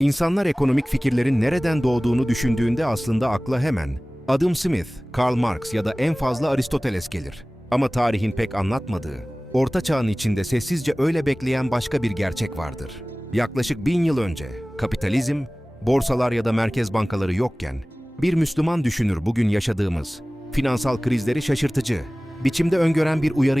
İnsanlar ekonomik fikirlerin nereden doğduğunu düşündüğünde aslında akla hemen Adam Smith, Karl Marx ya da en fazla Aristoteles gelir. Ama tarihin pek anlatmadığı, Orta Çağ'ın içinde sessizce öyle bekleyen başka bir gerçek vardır. Yaklaşık bin yıl önce kapitalizm, borsalar ya da merkez bankaları yokken bir Müslüman düşünür bugün yaşadığımız finansal krizleri şaşırtıcı, biçimde öngören bir uyarı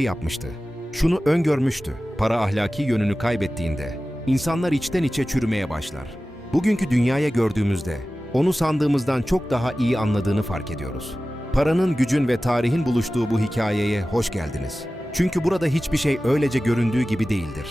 yapmıştı. Şunu öngörmüştü, para ahlaki yönünü kaybettiğinde insanlar içten içe çürümeye başlar. Bugünkü dünyaya gördüğümüzde onu sandığımızdan çok daha iyi anladığını fark ediyoruz. Paranın, gücün ve tarihin buluştuğu bu hikayeye hoş geldiniz. Çünkü burada hiçbir şey öylece göründüğü gibi değildir.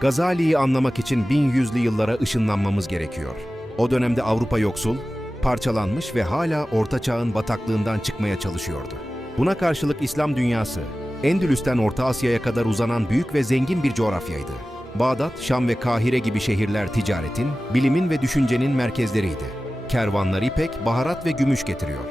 Gazali'yi anlamak için bin yüzlü yıllara ışınlanmamız gerekiyor. O dönemde Avrupa yoksul, parçalanmış ve hala Orta Çağ'ın bataklığından çıkmaya çalışıyordu. Buna karşılık İslam dünyası, Endülüs'ten Orta Asya'ya kadar uzanan büyük ve zengin bir coğrafyaydı. Bağdat, Şam ve Kahire gibi şehirler ticaretin, bilimin ve düşüncenin merkezleriydi. Kervanlar ipek, baharat ve gümüş getiriyor.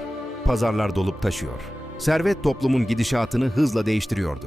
Pazarlar dolup taşıyor. Servet toplumun gidişatını hızla değiştiriyordu.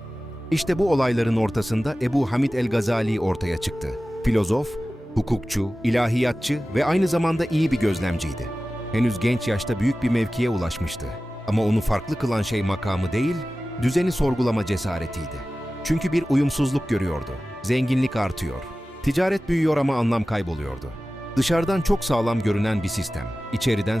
İşte bu olayların ortasında Ebu Hamid el-Gazali ortaya çıktı. Filozof, hukukçu, ilahiyatçı ve aynı zamanda iyi bir gözlemciydi. Henüz genç yaşta büyük bir mevkiye ulaşmıştı. Ama onu farklı kılan şey makamı değil, düzeni sorgulama cesaretiydi. Çünkü bir uyumsuzluk görüyordu. Zenginlik artıyor. Ticaret büyüyor ama anlam kayboluyordu. Dışarıdan çok sağlam görünen bir sistem, içeriden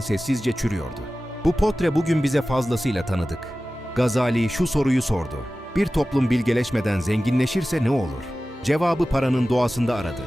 sessizce çürüyordu. Bu portre bugün bize fazlasıyla tanıdık. Gazali şu soruyu sordu. Bir toplum bilgeleşmeden zenginleşirse ne olur? Cevabı paranın doğasında aradı.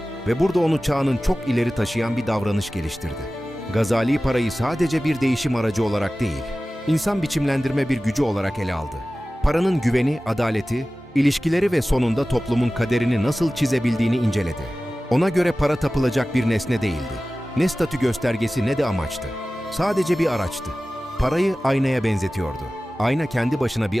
Ve burada onu çağının çok ileri taşıyan bir davranış geliştirdi. Gazali parayı sadece bir değişim aracı olarak değil, insan biçimlendirme bir gücü olarak ele aldı. Paranın güveni, adaleti, ilişkileri ve sonunda toplumun kaderini nasıl çizebildiğini inceledi. Ona göre para tapılacak bir nesne değildi. Ne statü göstergesi ne de amaçtı. Sadece bir araçtı. Parayı aynaya benzetiyordu. Ayna kendi başına bir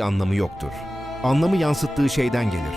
anlamı yoktur. Anlamı yansıttığı şeyden gelir.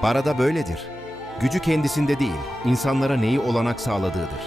Para da böyledir. Gücü kendisinde değil, insanlara neyi olanak sağladığıdır.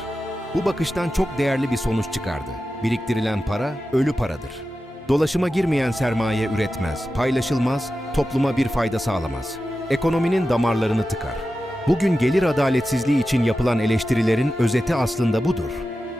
Bu bakıştan çok değerli bir sonuç çıkardı. Biriktirilen para ölü paradır. Dolaşıma girmeyen sermaye üretmez, paylaşılmaz, topluma bir fayda sağlamaz. Ekonominin damarlarını tıkar. Bugün gelir adaletsizliği için yapılan eleştirilerin özeti aslında budur.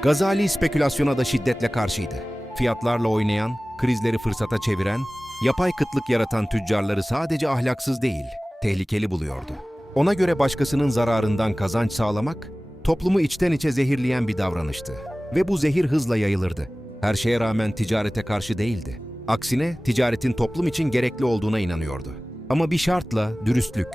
Gazali spekülasyona da şiddetle karşıydı. Fiyatlarla oynayan, krizleri fırsata çeviren, yapay kıtlık yaratan tüccarları sadece ahlaksız değil, tehlikeli buluyordu. Ona göre başkasının zararından kazanç sağlamak, toplumu içten içe zehirleyen bir davranıştı. Ve bu zehir hızla yayılırdı. Her şeye rağmen ticarete karşı değildi. Aksine ticaretin toplum için gerekli olduğuna inanıyordu. Ama bir şartla dürüstlük,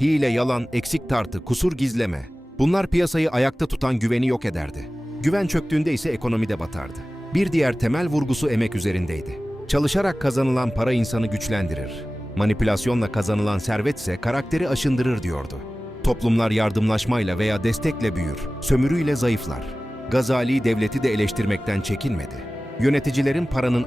hile, yalan, eksik tartı, kusur gizleme. Bunlar piyasayı ayakta tutan güveni yok ederdi. Güven çöktüğünde ise ekonomi de batardı. Bir diğer temel vurgusu emek üzerindeydi. Çalışarak kazanılan para insanı güçlendirir. Manipülasyonla kazanılan servetse karakteri aşındırır diyordu. Toplumlar yardımlaşmayla veya destekle büyür, sömürüyle zayıflar. Gazali devleti de eleştirmekten çekinmedi. Yöneticilerin paranın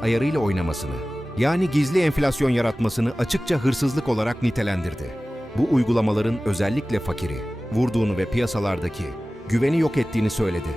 ayarıyla oynamasını, yani gizli enflasyon yaratmasını açıkça hırsızlık olarak nitelendirdi. Bu uygulamaların özellikle fakiri, vurduğunu ve piyasalardaki güveni yok ettiğini söyledi.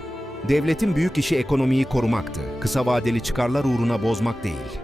Devletin büyük işi ekonomiyi korumaktı, kısa vadeli çıkarlar uğruna bozmak değil.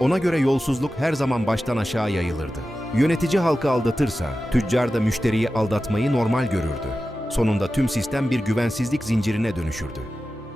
Ona göre yolsuzluk her zaman baştan aşağı yayılırdı. Yönetici halkı aldatırsa, tüccar da müşteriyi aldatmayı normal görürdü. Sonunda tüm sistem bir güvensizlik zincirine dönüşürdü.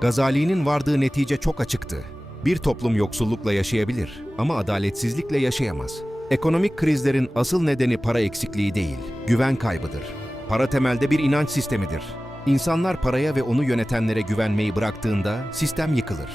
Gazali'nin vardığı netice çok açıktı. Bir toplum yoksullukla yaşayabilir ama adaletsizlikle yaşayamaz. Ekonomik krizlerin asıl nedeni para eksikliği değil, güven kaybıdır. Para temelde bir inanç sistemidir. İnsanlar paraya ve onu yönetenlere güvenmeyi bıraktığında sistem yıkılır.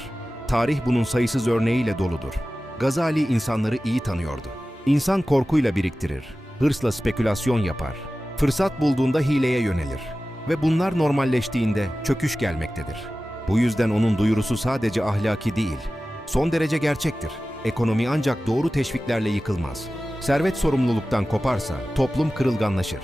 Tarih bunun sayısız örneğiyle doludur. Gazali insanları iyi tanıyordu. İnsan korkuyla biriktirir, hırsla spekülasyon yapar, fırsat bulduğunda hileye yönelir ve bunlar normalleştiğinde çöküş gelmektedir. Bu yüzden onun duyurusu sadece ahlaki değil, son derece gerçektir. Ekonomi ancak doğru teşviklerle yıkılmaz. Servet sorumluluktan koparsa toplum kırılganlaşır.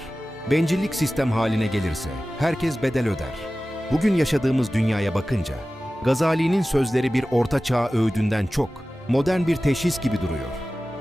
Bencillik sistem haline gelirse herkes bedel öder. Bugün yaşadığımız dünyaya bakınca Gazali'nin sözleri bir orta çağ öğüdünden çok modern bir teşhis gibi duruyor.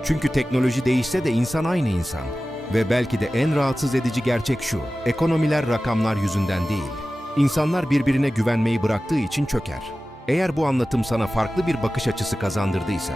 Çünkü teknoloji değişse de insan aynı insan. Ve belki de en rahatsız edici gerçek şu, ekonomiler rakamlar yüzünden değil. İnsanlar birbirine güvenmeyi bıraktığı için çöker. Eğer bu anlatım sana farklı bir bakış açısı kazandırdıysa,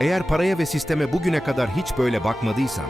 eğer paraya ve sisteme bugüne kadar hiç böyle bakmadıysan,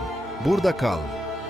burada kal.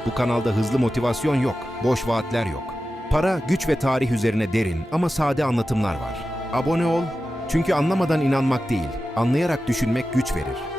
Bu kanalda hızlı motivasyon yok, boş vaatler yok. Para, güç ve tarih üzerine derin ama sade anlatımlar var. Abone ol çünkü anlamadan inanmak değil, anlayarak düşünmek güç verir.